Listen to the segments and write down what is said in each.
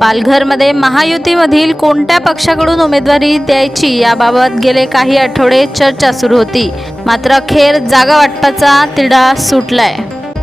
पालघरमध्ये महायुतीमधील कोणत्या पक्षाकडून उमेदवारी द्यायची याबाबत गेले काही आठवडे चर्चा सुरू होती. मात्र अखेर जागा वाटपाचा तिढा सुटलाय.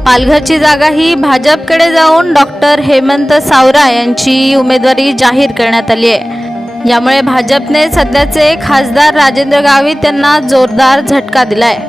पालघरची जागा ही भाजपकडे जाऊन डॉक्टर हेमंत सावरा यांची उमेदवारी जाहीर करण्यात आली आहे. यामुळे भाजपने सध्याचे खासदार राजेंद्र गावित यांना जोरदार झटका दिलाय.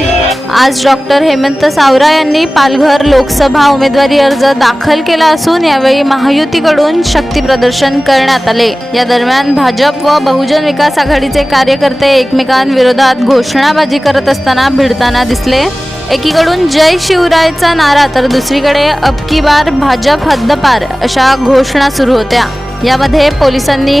आज डॉक्टर हेमंत सावरा यांनी पालघर लोकसभा उमेदवारी अर्ज दाखल केला असून यावेळी महायुतीकडून शक्ती प्रदर्शन करण्यात आले. या दरम्यान भाजप व बहुजन विकास आघाडीचे कार्यकर्ते एकमेकांविरोधात घोषणाबाजी करत असताना भिडताना दिसले. एकीकडून जय शिवरायचा नारा तर दुसरीकडे अबकी बार भाजप हद्दपार अशा घोषणा सुरू होत्या. यामध्ये पोलिसांनी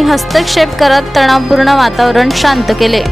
हस्तक्षेप करत तणावपूर्ण वातावरण शांत केले.